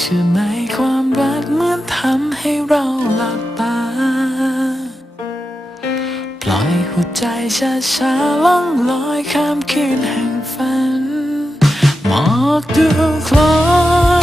เชื่อไหมความรักเหมือนทำให้เราหลับตา ปล่อยหัวใจช้าช้าๆล่องลอยข้ามคืนแห่งฝัน หมอกดูคล้อ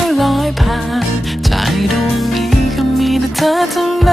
ยลอยผ่าน ใจดวงนี้ก็มีแต่เธอทั้งนั้น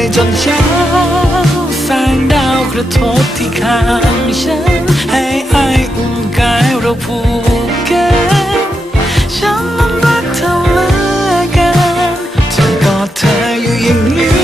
ื่อยจนเช้าแสงดาวกระทบที่ข้างฉัน ให้ไออุ่นกายเราผูกกันฉันมันรักเธอเหลือเกันเธอกอดเธออยู่อย่างนี้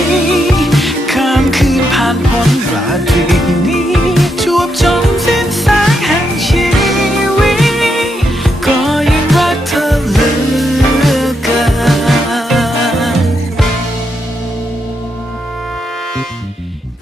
ข้ามคืนผ่านพ้นราตรี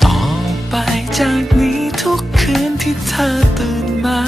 ต่อไปจากนี้ทุกคืนที่เธอตื่นมา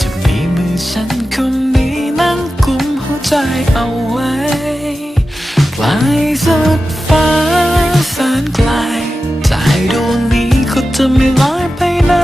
จะมีมือฉันคนนี้นั่งกุมหัวใจเอาไว้ไกลสุดฟ้าแสนไกลใจดวงนี้ก็จะไม่ลอยไปไหน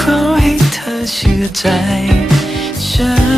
ขอให้เธอเชื่อใจฉัน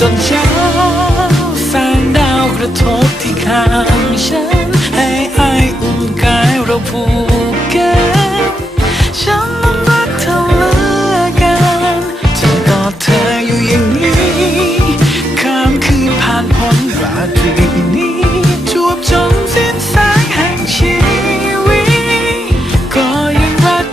จนเช้าแสงดาวกระทบที่ข้างฉัน ให้ไออุ่นกายเราพูด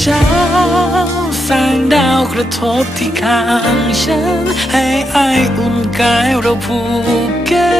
เช้าแสงดาวกระทบที่ข้างฉัน ให้ไออุ่นกายเราผูกกั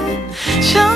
นฉันนั้นรักเธอ